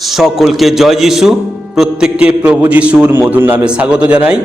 সকলকে জয় যিশু, প্রত্যেককে প্রভু যিশুর মধুর নামে স্বাগত জানাই।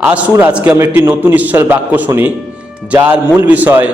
আসুন, আজকে আমরা একটি নতুন ঈশ্বর বাক্য শুনি, যার মূল বিষয়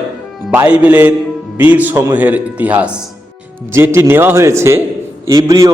বাইবেলের বীর সমূহের ইতিহাস। যেটি নেওয়া হয়েছে ইব্রিয়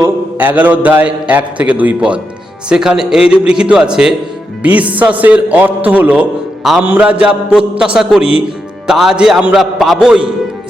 এগারো অধ্যায় এক থেকে দুই পদ। সেখানে এইরূপ লিখিত আছে, বিশ্বাসের অর্থ হলো, আমরা যা প্রত্যাশা করি, তা যে আমরা পাবই।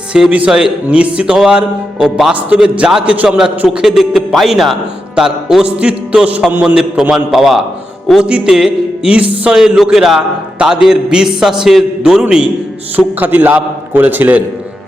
সে বিষয়ে নিশ্চিত হওয়ার ও বাস্তবে যা কিছু আমরা চোখে দেখতে পাই না, তার অস্তিত্ব সম্বন্ধে প্রমাণ পাওয়া। অতীতে ঈশ্বরের লোকেরা তাদের বিশ্বাসের দরুনই সুখ্যাতি লাভ করেছিলেন।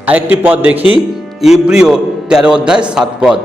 আরেকটি পদ দেখি, ইব্রিয় তেরো অধ্যায় সাত পদ।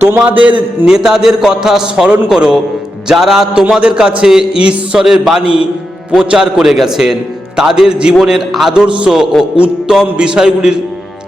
তোমাদের নেতাদের কথা স্মরণ করো, যারা তোমাদের কাছে ঈশ্বরের বাণী প্রচার করে গেছেন। তাদের জীবনের আদর্শ ও উত্তম বিষয়গুলির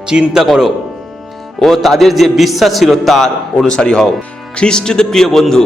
চিন্তা করো ও তাদের যে বিশ্বাস ছিল তার অনুসারী হও। খ্রিস্টতে প্রিয় বন্ধু,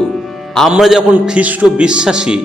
আমরা যখন খ্রিস্ট বিশ্বাসী,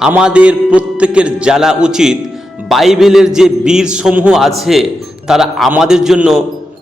আমাদের প্রত্যেকের জানা উচিত বাইবেলের যে বীর সমূহ আছে, তারা আমাদের জন্য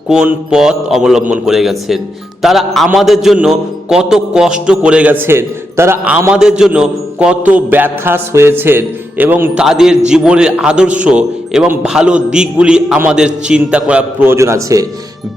কোন পথ অবলম্বন করে গেছেন তারা আমাদের জন্য কত কষ্ট করে গেছেন তারা আমাদের জন্য কত ব্যথাস হয়েছেন এবং তাদের জীবনের আদর্শ এবং ভালো দিকগুলি আমাদের চিন্তা করার প্রয়োজন আছে।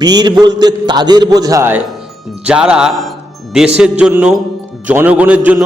বীর বলতে তাদের বোঝায় যারা দেশের জন্য, জনগণের জন্য,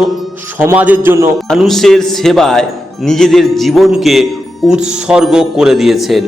সমাজের জন্য মানুষের সেবায় নিজেদের জীবনকে উৎসর্গ করে দিয়েছেন।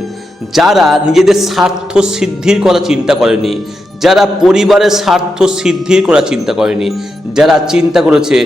যারা নিজেদের স্বার্থ সিদ্ধির কথা চিন্তা করেনি, যারা পরিবারের স্বার্থ সিদ্ধির কথা চিন্তা করেনি, যারা চিন্তা করেছে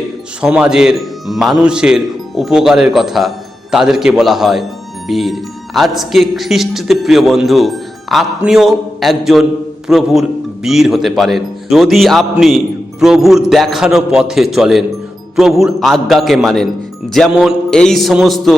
সমাজের, মানুষের উপকারের কথা তাদেরকে বলা হয় বীর। আজকে খ্রিস্টতে, প্রিয় বন্ধু, আপনিও একজন প্রভুর বীর হতে পারেন। যদি আপনি প্রভুর দেখানো পথে চলেন, প্রভুর আজ্ঞাকে মানেন, যেমন এই সমস্ত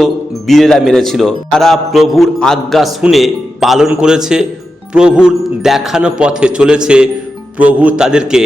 বীরেরা মেরেছিল, তারা প্রভুর আজ্ঞা শুনে পালন করেছে, প্রভুর দেখানো পথে চলেছে, প্রভু তাদেরকে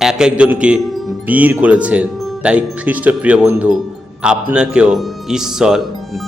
এক একজনকে বীর করেছেন তাই খ্রিস্ট, প্রিয় বন্ধু আপনাকেও ঈশ্বর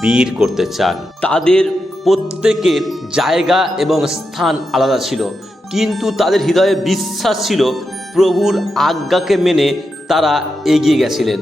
বীর করতে চান। তাদের প্রত্যেকের জায়গা এবং স্থান আলাদা ছিল, কিন্তু তাদের হৃদয়ে বিশ্বাস ছিল প্রভুর আজ্ঞাকে মেনে তারা এগিয়ে গেছিলেন।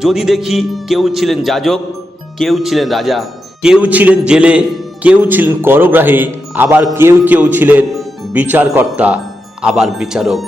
যদি দেখি কেউ ছিলেন যাজক, কেউ ছিলেন রাজা, কেউ ছিলেন জেলে, কেউ ছিলেন করগ্রাহী, আবার কেউ কেউ ছিলেন বিচারকর্তা, আবার বিচারক।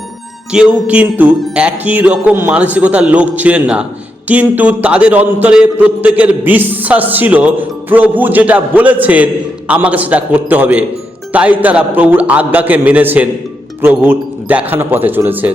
কেউ কিন্তু একই রকম মানসিকতার লোক ছিলেন না কিন্তু তাদের অন্তরে প্রত্যেকের বিশ্বাস ছিল, প্রভু যেটা বলেছেন, আমাকে সেটা করতে হবে। তাই তারা প্রভুর আজ্ঞাকে মেনেছেন প্রভুর দেখানো পথে চলেছেন।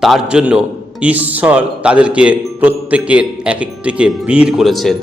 তার জন্য ঈশ্বর তাদেরকে প্রত্যেকের এক একটিকে বীর করেছেন।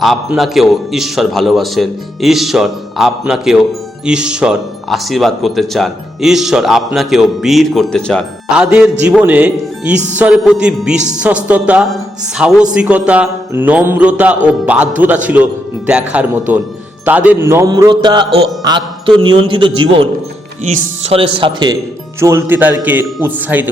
আপনাকেও ঈশ্বর ভালোবাসেন। ঈশ্বর আপনাকেও ঈশ্বর আশীর্বাদ করতে চান। ঈশ্বর আপনাকেও বীর করতে চান। তাদের জীবনে ঈশ্বরের প্রতি বিশ্বস্ততা, সাহসিকতা, নম্রতা ও বাধ্যতা ছিল দেখার মতন। তাদের নম্রতা ও আত্মনিয়ন্ত্রিত জীবন ঈশ্বরের সাথে চলতে তাদেরকে উৎসাহিত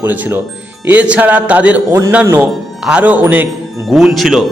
করেছিল। এছাড়া তাদের অন্যান্য আরও অনেক গুণ ছিল।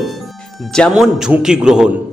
যেমন ঝুঁকি গ্রহণ।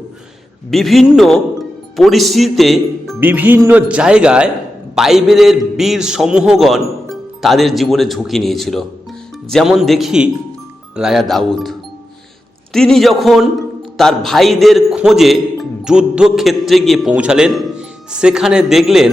বিভিন্ন পরিস্থিতিতে বিভিন্ন জায়গায় বাইবেলের বীর সমূহগণ তাদের জীবনে ঝুঁকি নিয়েছিল। যেমন দেখি রাজা দাউদ। তিনি যখন তার ভাইদের খোঁজে যুদ্ধক্ষেত্রে গিয়ে পৌঁছালেন, সেখানে দেখলেন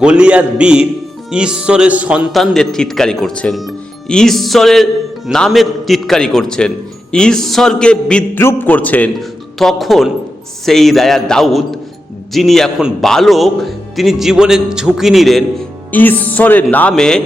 গলিয়াত বীর ঈশ্বরের সন্তানদের টিটকারি করছেন। ঈশ্বরের নামে টিটকারি করছেন। ঈশ্বরকে বিদ্রুপ করছেন। তখন সেই রায়া দাউদ যিনি এখন বালক, তিনি জীবনের ঝুঁকি নিলেন। ঈশ্বরের নামে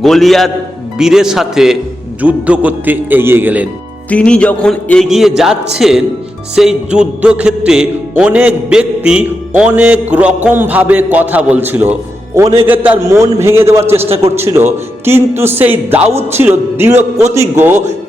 গলিয়াত বীরের সাথে যুদ্ধ করতে এগিয়ে গেলেন। তিনি যখন এগিয়ে যাচ্ছেন, সেই যুদ্ধক্ষেত্রে অনেক ব্যক্তি অনেক রকমভাবে কথা বলছিল। অনেকে তার মন ভেঙে দেওয়ার চেষ্টা করছিল, কিন্তু সেই দাউদ ছিল দৃঢ় প্রতিজ্ঞ,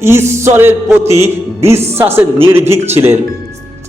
ঈশ্বরের প্রতি বিশ্বাসে নির্ভীক ছিলেন।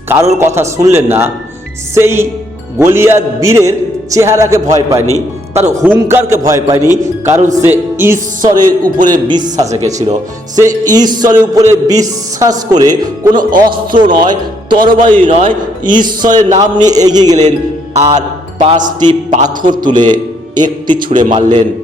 কারোর কথা শুনলেন না সেই গলিয়াত বীরের চেহারাকে ভয় পায়নি, তার হুঙ্কারকে ভয় পায়নি, কারণ সে ঈশ্বরের উপরে বিশ্বাস রেখেছিল সে ঈশ্বরের উপরে বিশ্বাস করে কোনো অস্ত্র নয়, তরবারি নয়, ঈশ্বরের নাম নিয়ে এগিয়ে গেলেন আর পাঁচটি পাথর তুলে একটি ছুঁড়ে মারলেন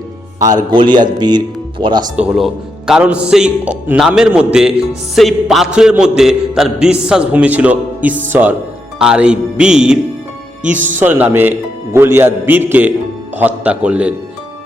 আর গলিয়াত বীর পরাস্ত হলো। কারণ সেই নামের মধ্যে, সেই পাথরের মধ্যে তার বিশ্বাস ভূমি ছিল ঈশ্বর। আর এই বীর ঈশ্বর নামে গলিয়াত বীরকে হত্যা করলেন।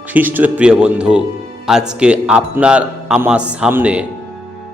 খ্রিস্টের প্রিয় বন্ধু, আজকে আপনার আমার সামনে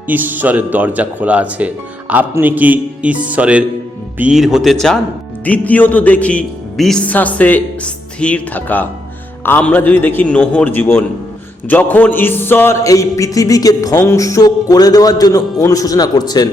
ঈশ্বরের দরজা খোলা আছে। আপনি কি ঈশ্বরের বীর হতে চান? দ্বিতীয়ত দেখি বিশ্বাসে স্থির থাকা। আমরা যদি দেখি নোহর জীবন, যখন ঈশ্বর এই পৃথিবীকে ধ্বংস করে দেওয়ার জন্য অনুশোচনা করছেন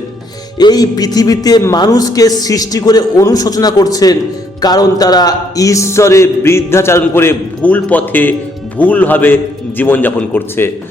এই পৃথিবীতে মানুষকে সৃষ্টি করে অনুশোচনা করছেন, কারণ তারা ঈশ্বরের বৃদ্ধাচারণ করে ভুল পথে ভুলভাবে জীবনযাপন করছে।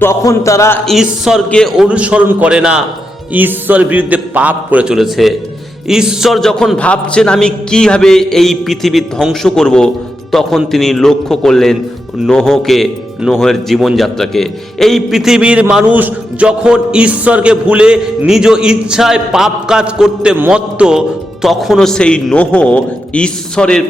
তখন তারা ঈশ্বরকে অনুসরণ করে না ঈশ্বর বিরুদ্ধে পাপ করে চলেছে। ঈশ্বর যখন ভাবছেন, আমি কীভাবে এই পৃথিবী ধ্বংস করব? তখন তিনি লক্ষ্য করলেন নোহকে, নোহের জীবনযাত্রাকে। এই পৃথিবীর মানুষ যখন ঈশ্বরকে ভুলে নিজ ইচ্ছায় পাপ কাজ করতে মত্ত, তখনও সেই নোহ ঈশ্বরের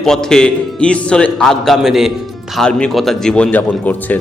পথে, ঈশ্বরের আজ্ঞা মেনে ধার্মিকতার জীবনযাপন করছেন।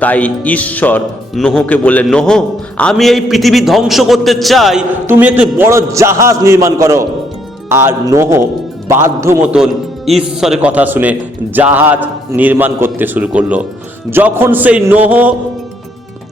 তাই ঈশ্বর নোহকে বললেন, নোহ, আমি এই পৃথিবী ধ্বংস করতে চাই, তুমি একটি বড় জাহাজ নির্মাণ করো। আর নোহ বাধ্য মতন ঈশ্বরের কথা শুনে জাহাজ নির্মাণ করতে শুরু করল। যখন সেই নোহ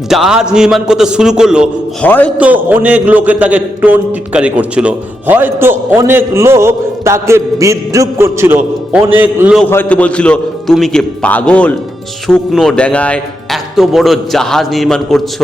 জাহাজ নির্মাণ করতে শুরু করল, হয়তো অনেক লোকে তাকে টোন টিটকারি করছিল, হয়তো অনেক লোক তাকে বিদ্রুপ করছিল, অনেক লোক হয়তো বলছিল, তুমি কি পাগল? শুকনো ডেঙায় এত বড় জাহাজ নির্মাণ করছ?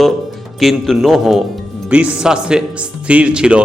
কিন্তু নোহ বিশ্বাসে স্থির ছিল।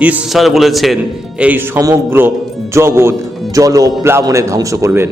ঈশ্বর বলেছেন, এই সমগ্র জগৎ জল প্লাবনে ধ্বংস করবেন।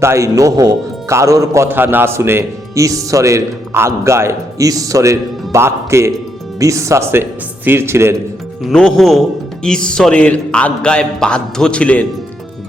তাই নোহ কারোর কথা না শুনে ঈশ্বরের আজ্ঞায়, ঈশ্বরের বাক্যে বিশ্বাসে স্থির ছিলেন। নোহ ঈশ্বরের আজ্ঞায় বাধ্য ছিলেন,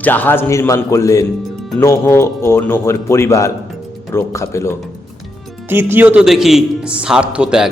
জাহাজ নির্মাণ করলেন। নোহ ও নোহর পরিবার রক্ষা পেল। তৃতীয়ত দেখি স্বার্থ ত্যাগ।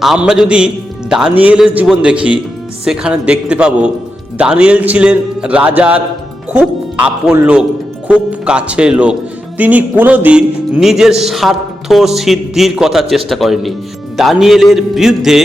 আমরা যদি দানিয়েলের জীবন দেখি, সেখানে দেখতে পাবো দানিয়েল ছিলেন রাজার খুব আপন লোক, খুব কাছের লোক। তিনি কোনোদিন নিজের স্বার্থ সিদ্ধির কথা চেষ্টা করেনি দানিয়েলের বিরুদ্ধে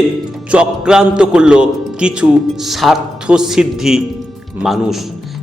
চক্রান্ত করল কিছু স্বার্থ সিদ্ধি মানুষ।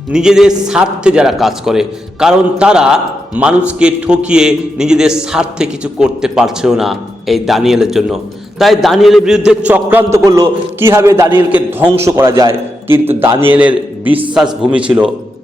নিজেদের স্বার্থে যারা কাজ করে, কারণ তারা মানুষকে ঠকিয়ে নিজেদের স্বার্থে কিছু করতে পারছেও না এই দানিয়েলের জন্য। তাই দানিয়েলের বিরুদ্ধে চক্রান্ত করল কীভাবে দানিয়েলকে ধ্বংস করা যায়। কিন্তু দানিয়েলের বিশ্বাস ভূমি ছিল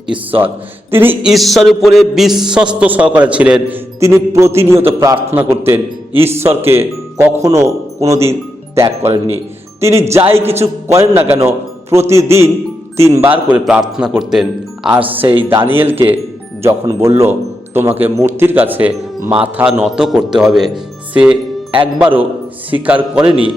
ঈশ্বর। তিনি ঈশ্বরের উপরে বিশ্বস্ত সহকারে ছিলেন। তিনি প্রতিনিয়ত প্রার্থনা করতেন, ঈশ্বরকে কখনো কোনোদিন ত্যাগ করেননি। তিনি যাই কিছু করেন না কেন, প্রতিদিন তিনবার করে প্রার্থনা করতেন। আর সেই দানিয়েলকে যখন বলল, তোমাকে মূর্তির কাছে মাথা নত করতে হবে সে একবারও স্বীকার করেনি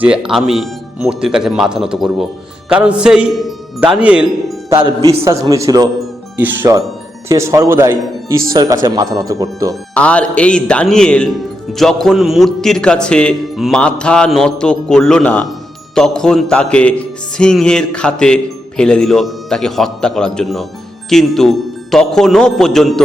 যে আমি মূর্তির কাছে মাথা নত করব। কারণ সেই দানিয়েল তার বিশ্বাসভূমি ছিল ঈশ্বর, সে সর্বদাই ঈশ্বরের কাছে মাথা নত করত। আর এই দানিয়েল যখন মূর্তির কাছে মাথা নত করল না, তখন তাকে সিংহের খাতে ফেলে দিল, তাকে হত্যা করার জন্য। কিন্তু তখনও পর্যন্ত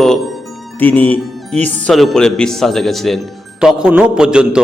তিনি ঈশ্বরের উপরে বিশ্বাস রেখেছিলেন। তখনও পর্যন্ত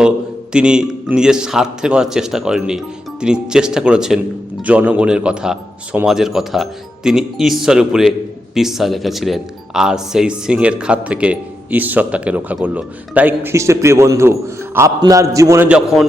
তিনি নিজের স্বার্থে করার চেষ্টা করেননি। তিনি চেষ্টা করেছেন জনগণের কথা, সমাজের কথা। তিনি ঈশ্বরের উপরে বিশ্বাস রেখেছিলেন আর সেই সিংহের খাত থেকে ঈশ্বর তাকে রক্ষা করল। তাই খ্রিস্টের প্রিয় বন্ধু, আপনার জীবনে যখন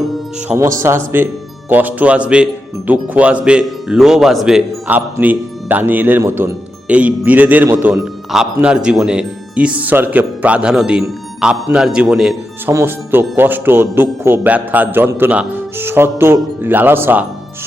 সমস্যা আসবে, কষ্ট আসবে, দুঃখ আসবে, লোভ আসবে, আপনি দানিয়েলের মতন, এই বীরেদের মতন আপনার জীবনে ঈশ্বরকে প্রাধান্য দিন। আপনার জীবনের সমস্ত কষ্ট, দুঃখ, ব্যথা, যন্ত্রণা, শত লালসা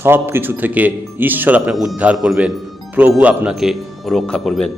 সব কিছু থেকে ঈশ্বর আপনাকে উদ্ধার করবেন। প্রভু আপনাকে রক্ষা করবেন।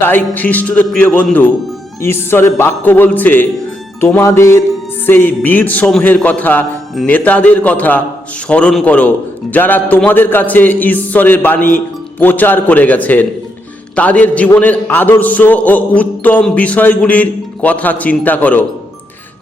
তাই খ্রিস্টদের প্রিয় বন্ধু ঈশ্বরের বাক্য বলছে, তোমাদের সেই বীর সমূহের কথা, নেতাদের কথা স্মরণ করো, যারা তোমাদের কাছে ঈশ্বরের বাণী প্রচার করে গেছেন। তাদের জীবনের আদর্শ ও উত্তম বিষয়গুলির কথা চিন্তা করো।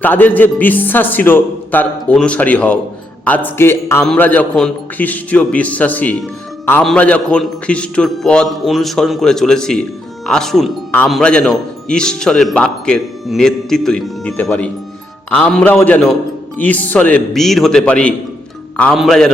তাদের যে বিশ্বাস ছিল, তার অনুসারী হও। আজকে আমরা যখন খ্রিস্টীয় বিশ্বাসী আমরা যখন খ্রিস্টর পদ অনুসরণ করে চলেছি, আসুন আমরা যেন ঈশ্বরের বাক্যের নেতৃত্ব দিতে পারি। আমরাও যেন ঈশ্বরের বীর হতে পারি। আমরা যেন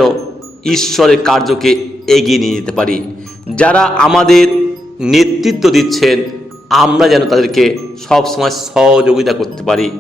ঈশ্বরের কার্যকে এগিয়ে নিয়ে যেতে পারি। যারা আমাদের নেতৃত্ব দিচ্ছেন, আমরা যেন তাদেরকে সবসময় সহযোগিতা করতে পারি।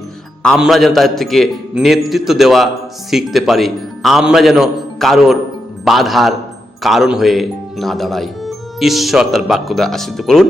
আমরা যেন তাদের থেকে নেতৃত্ব দেওয়া শিখতে পারি। আমরা যেন কারোর বাধার কারণ হয়ে না দাঁড়ায় ঈশ্বর তার বাক্যদা আশ্রিত করুন।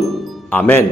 আমেন।